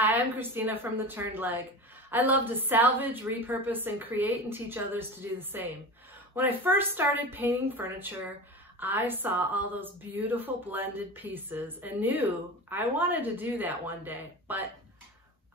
Hi, I'm Christina from The Turned Leg. I love to salvage, repurpose, and create and teach others to do the same. When I first started painting furniture, I saw all those beautiful blended pieces and knew I wanted to do that one day, but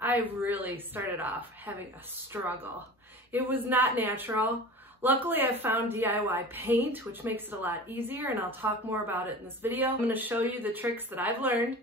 I really started off having a struggle. It was not natural. Luckily, I found DIY paint, which makes it a lot easier, and I'll talk more about it in this video. I'm gonna show you the tricks that I've learned,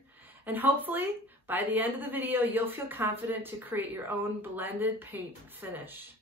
and hopefully, by the end of the video, you'll feel confident to create your own blended paint finish.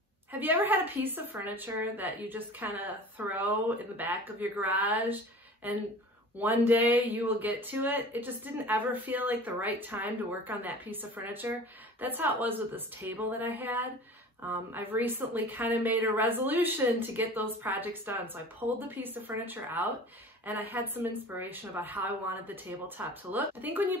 Have you ever had a piece of furniture that you just kind of throw in the back of your garage and one day you will get to it. It just didn't ever feel like the right time to work on that piece of furniture. That's how it was with this table that I had. Um, I've recently kind of made a resolution to get those projects done. So I pulled the piece of furniture out and I had some inspiration about how I wanted the tabletop to look. I think when you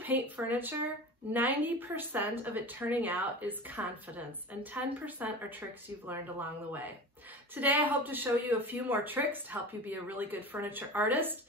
paint furniture, 90% of it turning out is confidence and 10% are tricks you've learned along the way. Today I hope to show you a few more tricks to help you be a really good furniture artist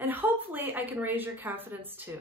and hopefully I can raise your confidence too.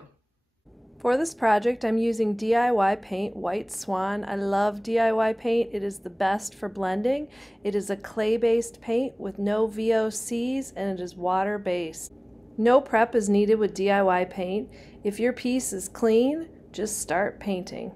For this project, I'm using DIY Paint White Swan. I love DIY paint. It is the best for blending. It is a clay-based paint with no VOCs and it is water-based. No prep is needed with DIY paint. If your piece is clean, just start painting.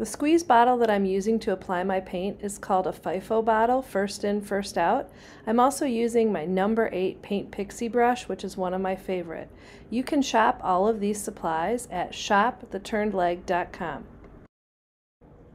The squeeze bottle that I'm using to apply my paint is called a FIFO bottle, first in, first out. I'm also using my number 8 Paint Pixie brush, which is one of my favorite. You can shop all of these supplies at shoptheturnedleg.com.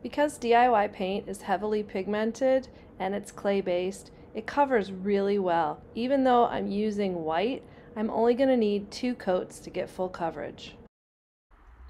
Because DIY paint is heavily pigmented and it's clay-based, it covers really well. Even though I'm using white, I'm only going to need two coats to get full coverage.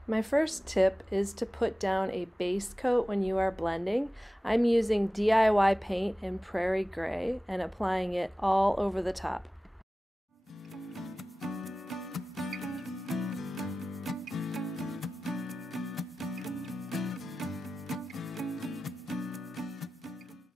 My first tip is to put down a base coat when you are blending. I'm using DIY paint in Prairie Gray and applying it all over the top.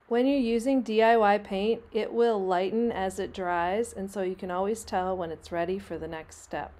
When you're using DIY paint, it will lighten as it dries and so you can always tell when it's ready for the next step.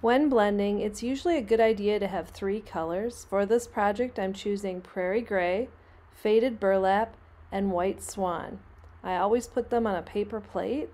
When blending, it's usually a good idea to have three colors. For this project, I'm choosing Prairie Gray, Faded Burlap, and White Swan. I always put them on a paper plate.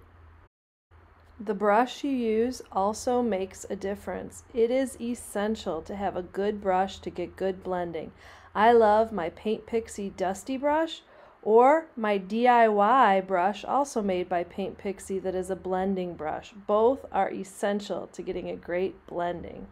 The brush you use also makes a difference. It is essential to have a good brush to get good blending. I love my Paint Pixie Dusty brush or my DIY brush, also made by Paint Pixie, that is a blending brush. Both are essential to getting a great blending.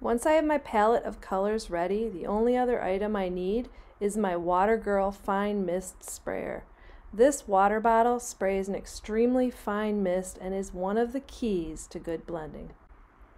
Once I have my palette of colors ready, the only other item I need is my Water Girl Fine Mist Sprayer. This water bottle sprays an extremely fine mist and is one of the keys to good blending.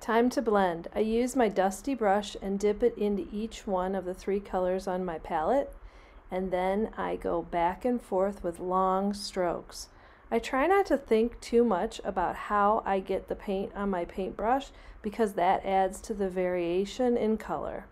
Time to blend. I use my dusty brush and dip it into each one of the three colors on my palette and then I go back and forth with long strokes. I try not to think too much about how I get the paint on my paintbrush because that adds to the variation in color.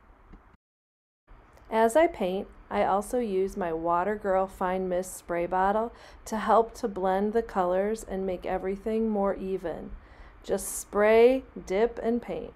As I paint, I also use my Water Girl Fine Mist spray bottle to help to blend the colors and make everything more even. Just spray, dip, and paint.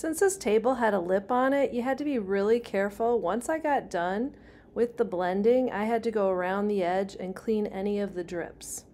Since this table had a lip on it, you had to be really careful. Once I got done with the blending, I had to go around the edge and clean any of the drips.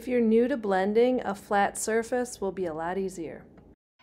If you're new to blending, a flat surface will be a lot easier.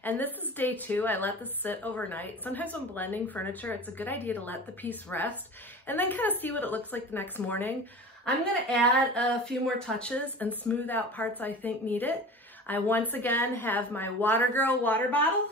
And this is day two. I let this sit overnight. Sometimes when blending furniture, it's a good idea to let the piece rest and then kind of see what it looks like the next morning. I'm gonna add a few more touches and smooth out parts I think need it. I once again have my Water Girl water bottle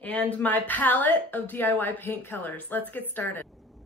and my palette of DIY paint colors. Let's get started.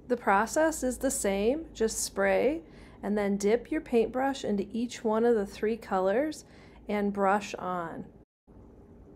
The process is the same, just spray and then dip your paintbrush into each one of the three colors and brush on.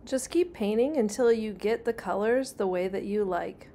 Just keep painting until you get the colors the way that you like.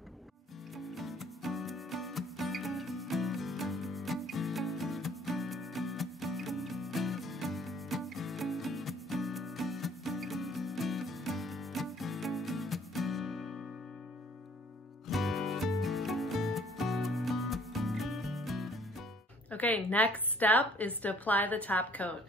Okay, next step is to apply the top coat.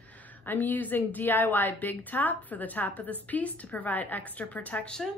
I'm using DIY Big Top for the top of this piece to provide extra protection,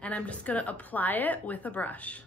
and I'm just gonna apply it with a brush.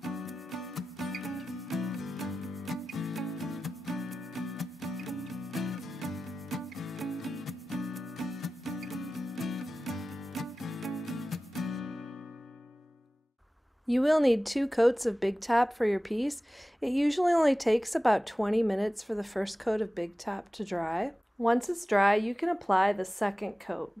You will need two coats of Big Top for your piece. It usually only takes about 20 minutes for the first coat of Big Top to dry. Once it's dry, you can apply the second coat.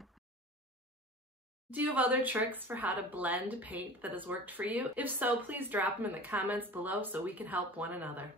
Do you have other tricks for how to blend paint that has worked for you? If so, please drop them in the comments below so we can help one another.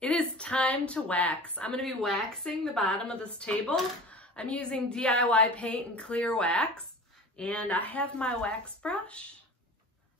It is time to wax. I'm gonna be waxing the bottom of this table. I'm using DIY paint and clear wax, and I have my wax brush.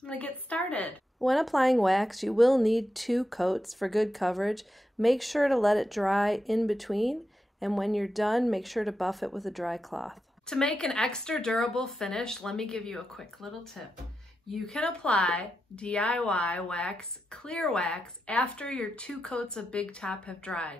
I'm gonna get started. When applying wax, you will need two coats for good coverage. Make sure to let it dry in between, and when you're done, make sure to buff it with a dry cloth. To make an extra durable finish, let me give you a quick little tip. You can apply DIY wax, clear wax, after your two coats of Big Top have dried.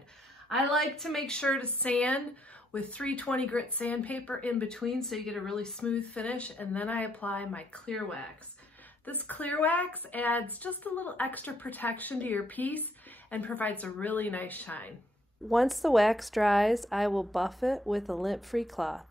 I like to make sure to sand with 320 grit sandpaper in between so you get a really smooth finish, and then I apply my clear wax. This clear wax adds just a little extra protection to your piece and provides a really nice shine. Once the wax dries, I will buff it with a lint-free cloth.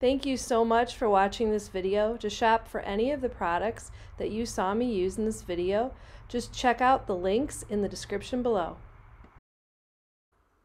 Thank you so much for watching this video. To shop for any of the products that you saw me use in this video, just check out the links in the description below.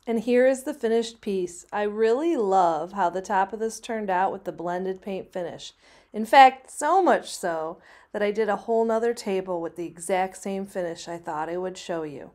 And here is the finished piece. I really love how the top of this turned out with the blended paint finish. In fact, so much so that I did a whole nother table with the exact same finish I thought I would show you.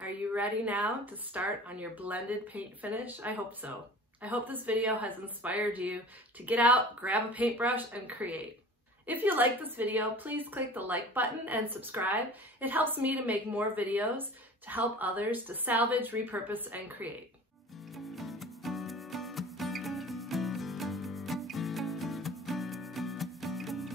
Are you ready now to start on your blended paint finish? I hope so. I hope this video has inspired you to get out, grab a paintbrush, and create. If you like this video, please click the like button and subscribe. It helps me to make more videos to help others to salvage, repurpose, and create.